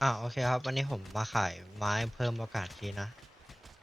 อ่าโอเคครับ วันนี้ผมมาขายไม้เพิ่มโอกาสทีนะ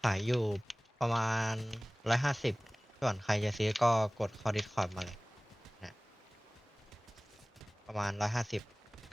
ขายอยู่ประมาณร้อยห้าสิบส่วนใครจะซื้อก็กดคอดิสคอร์ดมาเลยนะประมาณร้อยห้าสิบ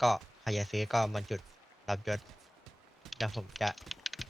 ก็ใครจะซื้อก็มันจุดรับยศเดี๋ยวผมจะ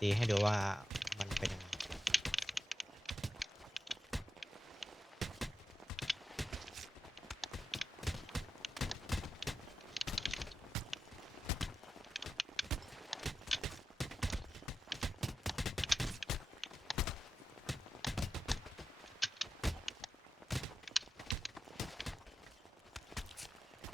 ตีให้ดูว่ามันเป็นยังไง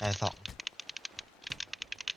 ได้สอง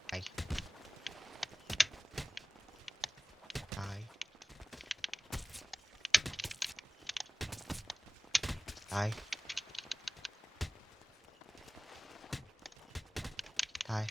ไปตายตายตาย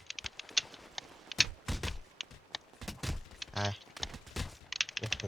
ตาย โอ้โห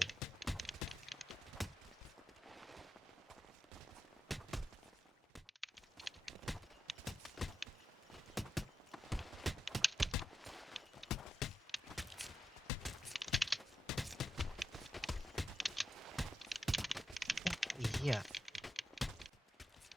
อีเหี้ย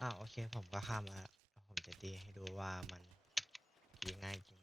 อ้าวโอเคผมก็ข้ามมาแล้วผมจะตีให้ดูว่ามันตีง่ายจริง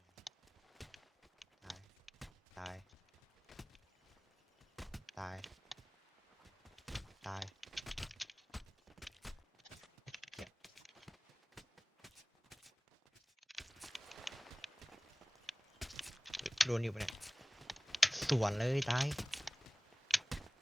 ตายตายตายตายโดนอยู่ปะเนี่ย สวนเลย ตาย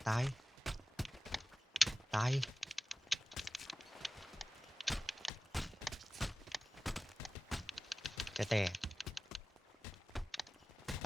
ตาย ตาย จะ แต่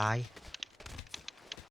ตาย